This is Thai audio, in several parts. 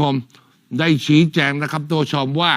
คมได้ชี้แจงนะครับตัวชมว่า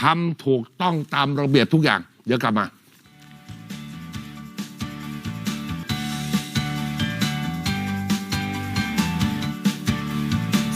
ทำถูกต้องตามระเบียบทุกอย่าง เดี๋ยวกลับมา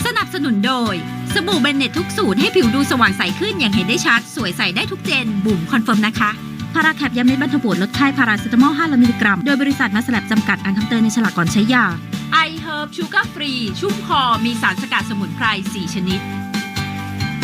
สนับสนุนโดย สบู่เบนเน็ตทุกสูตรให้ผิวดูสว่างใสขึ้นอย่างเห็นได้ชัด สวยใสได้ทุกเจน บุ๋มคอนเฟิร์มนะคะ พาราแคปยาเม็ดบรรเทาปวดลดไข้พาราเซตามอล5มิลลิกรัม โดยบริษัทมาสแลบจำกัดอ่านคำเตือนในฉลากก่อนใช้ยา ไอเฮิร์บชูการ์ฟรีชุ่มคอมีสารสกัดสมุนไพร 4 ชนิด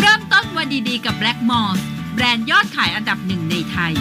เริ่มต้นวันดีๆกับแบล็กมอสแบรนด์ยอดขายอันดับหนึ่งในไทย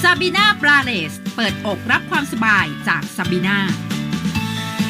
ซาบีนาบราเลสเปิดอกรับความสบายจากซาบีนา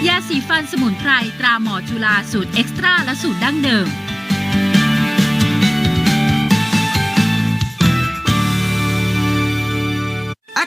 ยาสีฟันสมุนไพรตราหมอจุฬาสูตรเอ็กซ์ตร้าและสูตรดั้งเดิม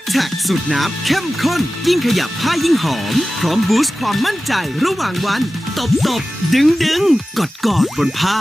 a t t a c สูตรน้ำเข้มข้น ยิ่งขยับผ้ายิ่งหอม พร้อมบูสต์ความมั่นใจระหว่างวัน ตบตบดึงดึงกอดกอดบนผ้า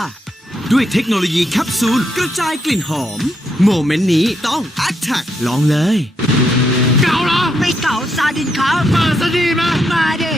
ด้วยเทคโนโลยีแคปซูลกระจายกลิ่นหอม โมเมนต์นี้ต้อง a t t a c ลองเลย เก่าเหรอ ไม่เก่าซาดินครับเปิดซะดีมามาดิ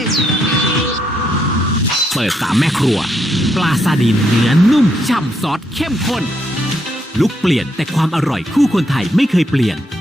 เปิดตามแม่ครัว ปลาซาดินเนื้อนุ่มฉ่ำซอสเข้มข้นลุกเปลี่ยนแต่ความอร่อยคู่คนไทยไม่เคยเปลี่ยนย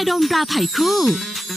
าดมปลาไผ่คู่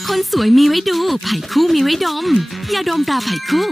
คนสวยมีไว้ดู ไผ่คู่มีไว้ดม ยาดมปลาไผ่คู่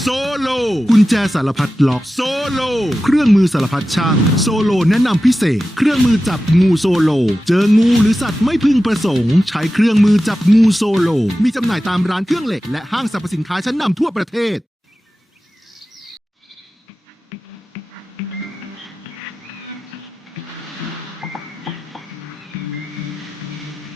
โซโล กุญแจสารพัดล็อก โซโล เครื่องมือสารพัดช่าง โซโลแนะนำพิเศษ เครื่องมือจับงูโซโล เจองูหรือสัตว์ไม่พึงประสงค์ ใช้เครื่องมือจับงูโซโล มีจำหน่ายตามร้านเครื่องเหล็กและห้างสรรพสินค้าชั้นนำทั่วประเทศ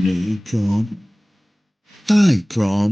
เหนือพร้อม ใต้พร้อม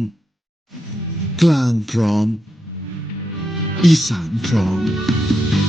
กลางพร้อม อีสานพร้อม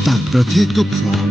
ต่างประเทศก็พร้อม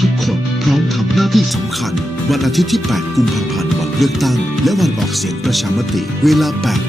ทุกคนพร้อมทำหน้าที่สำคัญ วันอาทิตย์ที่ 8 กุมภาพันธ์วันเลือกตั้ง และวันออกเสียงประชามติ เวลา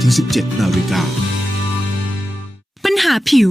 8-17 นาฬิกา ปัญหาผิว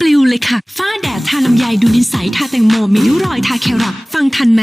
ปลิวเลยค่ะ ฝ้าแดดทาลำไยดูนิสัยทาแตงโมมีริ้วรอยทาแครอทฟังทันไหม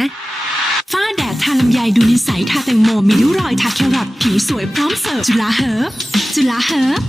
ฝ้าแดดทา ลำไยดูนิสัยทาแตงโมมีริ้วรอยทาแครอทผิวสวยพร้อมเสิร์ฟจุฬาเฮิร์บจุฬาเฮิร์บ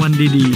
วันดี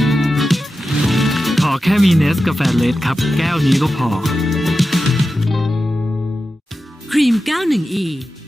ๆ ขอแค่มีเนสกาแฟเลสครับ แก้วนี้ก็พอ ครีม 91e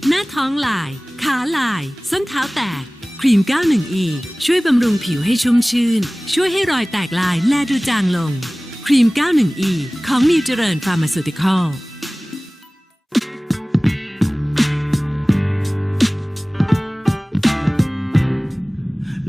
หน้าท้องลาย ขาลาย ส้นเท้าแตก ครีม 91e ช่วยบำรุงผิวให้ชุ่มชื่น ช่วยให้รอยแตกลายแลดูจางลง ครีม 91e ของนิวเจริญฟาร์มาซูติคอล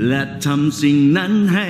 และทำสิ่งนั้นให้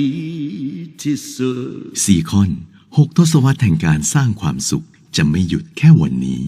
ดีที่สุดซีคอนหกทศวรรษแห่งการสร้างความสุขจะไม่หยุดแค่วันนี้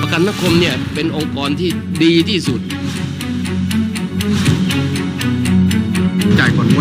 ประกันสังคมเนี่ยเป็นองค์กรที่ดีที่สุด จ่ายก่อนงวด